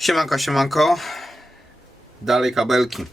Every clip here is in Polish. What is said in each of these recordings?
Siemanko, siemanko. Dalej kabelki.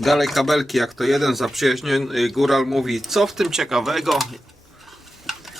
Dalej kabelki, jak to jeden zaprzyjaźniony góral mówi, co w tym ciekawego?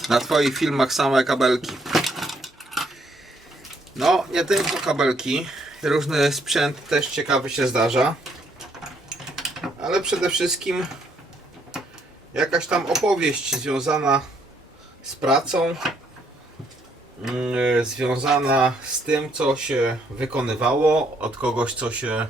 Na twoich filmach same kabelki. No, nie tylko kabelki. Różny sprzęt też ciekawy się zdarza. Ale przede wszystkim jakaś tam opowieść związana z pracą, związana z tym, co się wykonywało, od kogoś, co się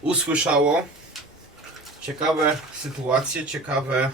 usłyszało. Ciekawe sytuacje, ciekawe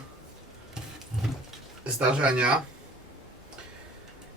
zdarzenia,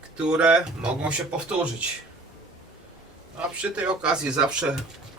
które mogą się powtórzyć. A przy tej okazji zawsze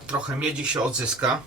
trochę miedzi się odzyska.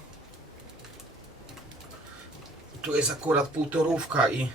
Tu jest akurat półtorówka i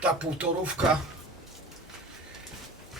ta półtorówka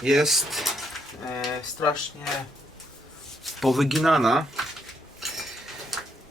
jest e, strasznie powyginana.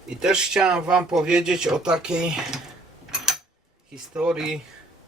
I też chciałem Wam powiedzieć o takiej historii,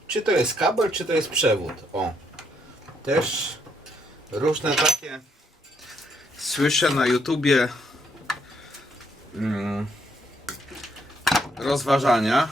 czy to jest kabel, czy to jest przewód. O, też różne takie słyszę na YouTubie mm, rozważania.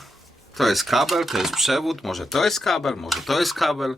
To jest kabel, to jest przewód, może to jest kabel, może to jest kabel,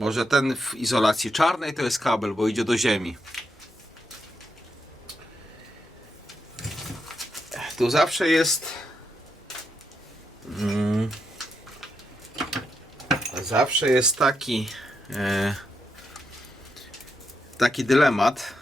może ten w izolacji czarnej to jest kabel, bo idzie do ziemi. Tu zawsze jest mm, zawsze jest taki e, taki dylemat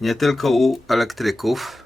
nie tylko u elektryków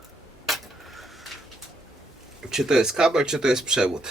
czy to jest kabel, czy to jest przewód.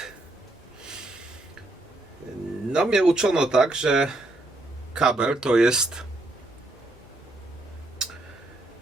No mnie uczono tak, że kabel to jest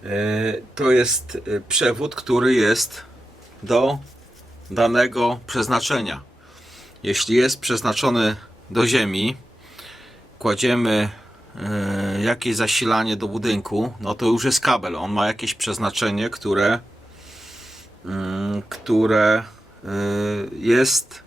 e, to jest e, przewód, który jest do danego przeznaczenia. Jeśli jest przeznaczony do ziemi, kładziemy e, jakieś zasilanie do budynku, no to już jest kabel. On ma jakieś przeznaczenie, które mm, które jest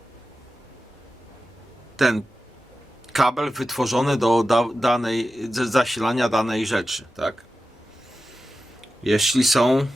ten kabel wytworzony do da, danej zasilania danej rzeczy, tak? Jeśli są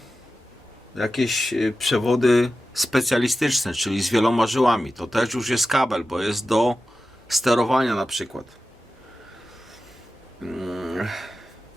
jakieś y, przewody specjalistyczne, czyli z wieloma żyłami, to też już jest kabel, bo jest do sterowania na przykład. Mm,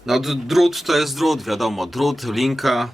No drut to jest drut, wiadomo, drut, linka,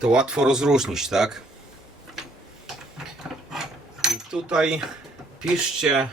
to łatwo rozróżnić, tak? Tutaj piszcie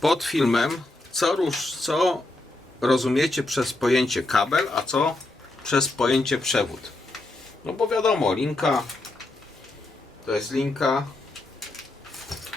pod filmem, co, róż, co rozumiecie przez pojęcie kabel, a co przez pojęcie przewód. No bo wiadomo, linka to jest linka.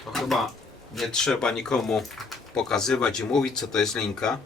To chyba nie trzeba nikomu pokazywać i mówić, co to jest linka.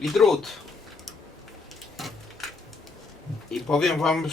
I drut. I powiem wam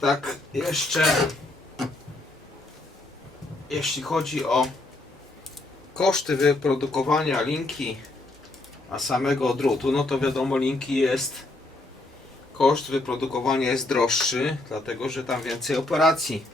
tak jeszcze jeśli chodzi o koszty wyprodukowania linki a samego drutu, no to wiadomo linki jest koszt wyprodukowania jest droższy, dlatego że tam więcej operacji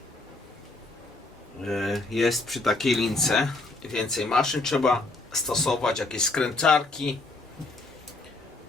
y, jest przy takiej lince, więcej maszyn trzeba stosować, jakieś skręcarki,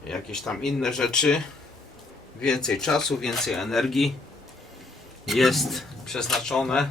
jakieś tam inne rzeczy. Więcej czasu, więcej energii jest przeznaczone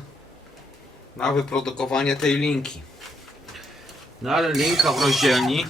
na wyprodukowanie tej linki. No ale linka w rozdzielni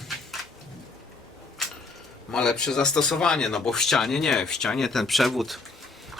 ma lepsze zastosowanie, no bo w ścianie nie, w ścianie ten przewód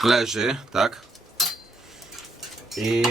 leży, tak? I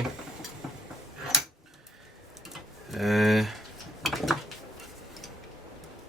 e,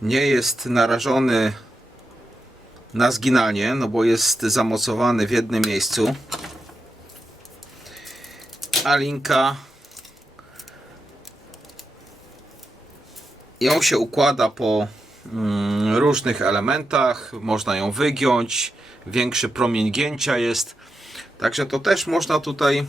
nie jest narażony na zginanie, no bo jest zamocowany w jednym miejscu. A linka ją się układa po mm, różnych elementach, można ją wygiąć, większy promień gięcia jest. Także to też można tutaj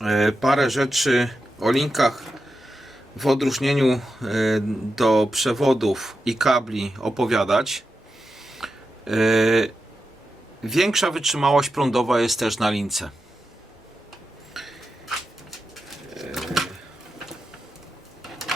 e, parę rzeczy o linkach w odróżnieniu e, do przewodów i kabli opowiadać. Yy, Większa wytrzymałość prądowa jest też na lince.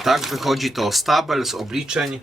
Tak wychodzi to z tabel, z obliczeń,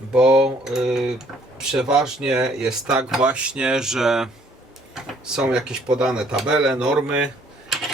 bo y, przeważnie jest tak właśnie, że są jakieś podane tabele, normy,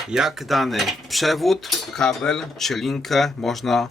jak dany przewód, kabel czy linkę można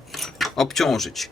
obciążyć.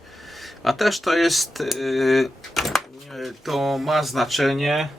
A też to jest, y, to ma znaczenie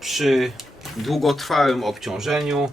przy długotrwałym obciążeniu,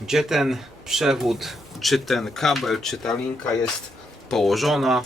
gdzie ten przewód, czy ten kabel, czy ta linka jest położona.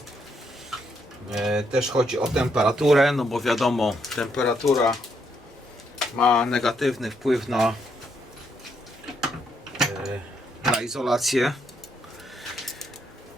E, Też chodzi o temperaturę, no bo wiadomo, temperatura ma negatywny wpływ na, e, na izolację.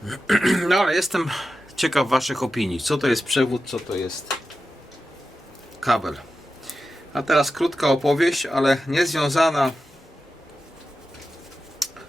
No ale jestem ciekaw Waszych opinii. Co to jest przewód, co to jest kabel. A teraz krótka opowieść, ale nie związana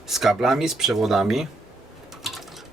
z kablami, z przewodami,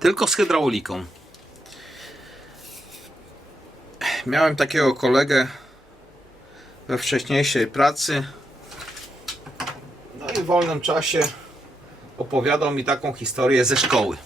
tylko z hydrauliką. Miałem takiego kolegę we wcześniejszej pracy. No i w wolnym czasie opowiadał mi taką historię ze szkoły.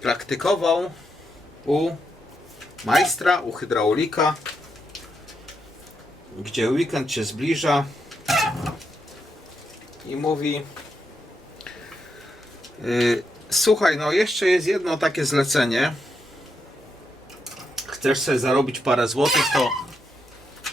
Praktykował u majstra, u hydraulika, gdzie weekend się zbliża i mówi yy, słuchaj, no jeszcze jest jedno takie zlecenie. Chcesz sobie zarobić parę złotych, to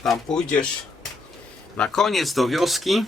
tam pójdziesz na koniec do wioski.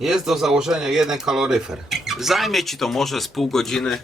Jest do założenia jeden kaloryfer. Zajmie ci to może z pół godziny.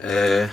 Yy,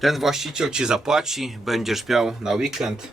ten właściciel ci zapłaci będziesz miał na weekend.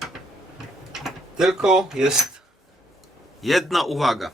Tylko jest jedna uwaga.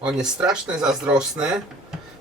On jest straszny, zazdrosny,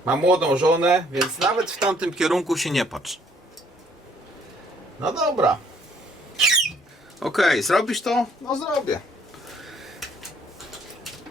ma młodą żonę, więc nawet w tamtym kierunku się nie patrz. No dobra. Okej, zrobisz to? No zrobię.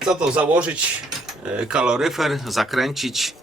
Co to założyć e, kaloryfer, zakręcić.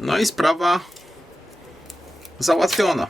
No i sprawa załatwiona.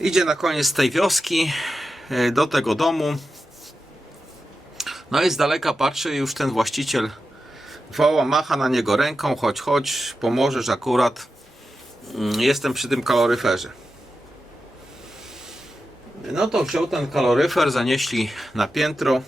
Idzie na koniec tej wioski e, do tego domu. No i z daleka patrzy już ten właściciel woła, macha na niego ręką, chodź, chodź, pomożesz akurat. Mm, Jestem przy tym kaloryferze. No to wziął ten kaloryfer, zanieśli na piętro.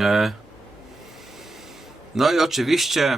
E, No i oczywiście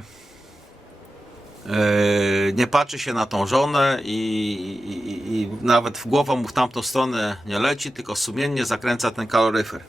e, nie patrzy się na tą żonę i, i, i nawet w głowę mu w tamtą stronę nie leci, tylko sumiennie zakręca ten kaloryfer.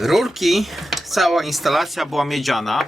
Rurki, cała instalacja była miedziana.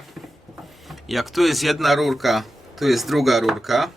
Jak tu jest jedna rurka, tu jest druga rurka.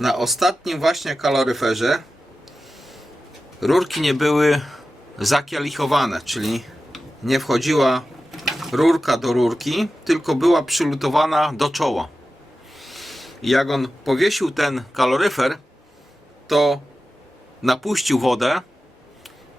Na ostatnim właśnie kaloryferze rurki nie były zakielichowane, czyli nie wchodziła rurka do rurki, tylko była przylutowana do czoła. Jak on powiesił ten kaloryfer, to napuścił wodę,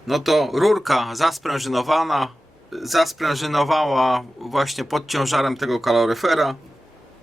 no to rurka zasprężynowana, zasprężynowała właśnie pod ciężarem tego kaloryfera,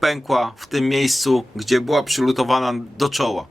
pękła w tym miejscu, gdzie była przylutowana do czoła.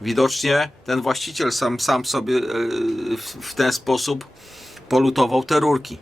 Widocznie ten właściciel sam, sam sobie e, w- w ten sposób polutował te rurki.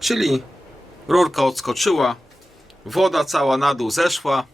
Czyli rurka odskoczyła, woda cała na dół zeszła,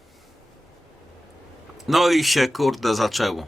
no i się kurde zaczęło.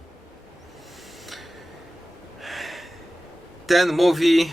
Ten mówi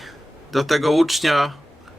do tego ucznia: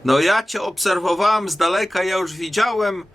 No, ja cię obserwowałem z daleka, ja już widziałem,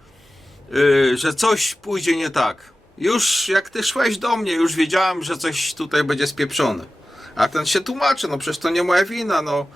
yy, że coś pójdzie nie tak. Już jak ty szłeś do mnie, już wiedziałem, że coś tutaj będzie spieprzone. A ten się tłumaczy: No, przecież to nie moja wina. No,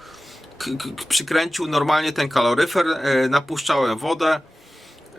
K- k- przykręcił normalnie ten kaloryfer, yy, napuszczałem wodę,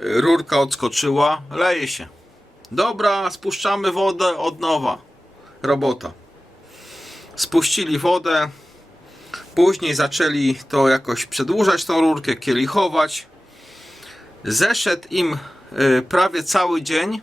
yy, rurka odskoczyła, leje się. Dobra, spuszczamy wodę od nowa. Robota. Spuścili wodę, Później zaczęli to jakoś przedłużać tą rurkę, kielichować. Zeszedł im y, prawie cały dzień.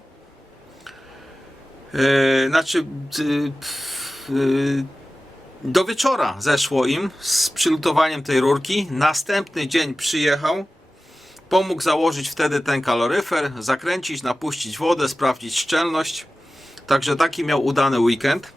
Y, znaczy y, do wieczora zeszło im z przylutowaniem tej rurki. Następny dzień przyjechał. Pomógł założyć wtedy ten kaloryfer, zakręcić, napuścić wodę, sprawdzić szczelność. Także taki miał udany weekend.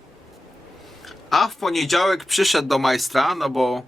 A w poniedziałek przyszedł do majstra, no bo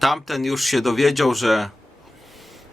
tamten już się dowiedział, że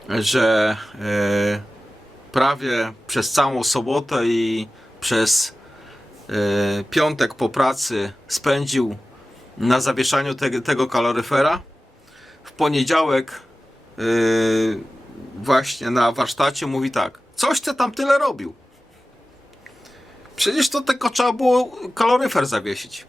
że e, prawie przez całą sobotę i przez e, piątek po pracy spędził na zawieszaniu te, tego kaloryfera. W poniedziałek e, właśnie na warsztacie mówi tak, coś ty tam tyle robił. Przecież to tylko trzeba było kaloryfer zawiesić.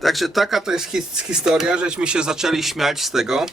Także taka to jest his historia, żeśmy się zaczęli śmiać z tego.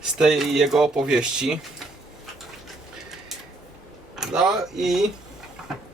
Z tej jego opowieści. No i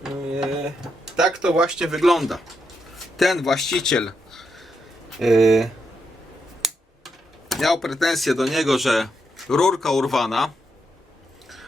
e, tak to właśnie wygląda. Ten właściciel e, miał pretensje do niego, że rurka urwana.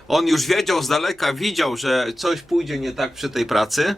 On już wiedział z daleka, widział, że coś pójdzie nie tak przy tej pracy.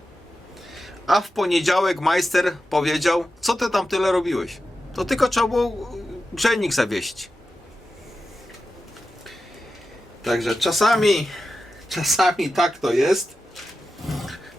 A w poniedziałek majster powiedział, co ty tam tyle robiłeś? To tylko trzeba było grzejnik zawiesić. Także czasami, czasami tak to jest.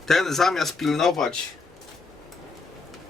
Ten zamiast pilnować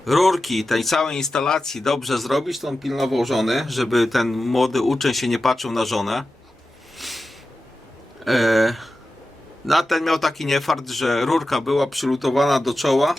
rurki tej całej instalacji dobrze zrobić, to on pilnował żony, żeby ten młody uczeń się nie patrzył na żonę. E, no a ten miał taki niefart, że rurka była przylutowana do czoła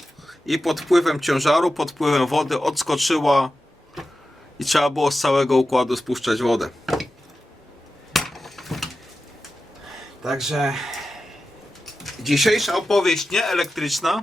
i pod wpływem ciężaru, pod wpływem wody odskoczyła i trzeba było z całego układu spuszczać wodę. Także dzisiejsza opowieść nie elektryczna.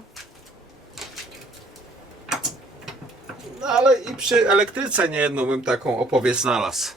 No ale i przy elektryce nie jedną bym taką opowieść znalazł.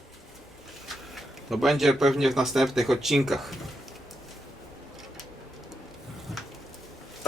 To będzie pewnie w następnych odcinkach.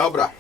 Dobra.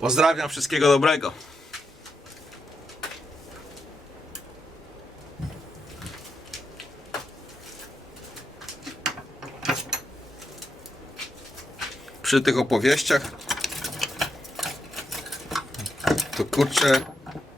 Pozdrawiam, wszystkiego dobrego. Przy tych opowieściach to kurczę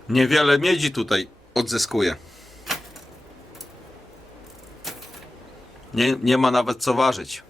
niewiele miedzi tutaj odzyskuję. Nie, nie ma nawet co ważyć.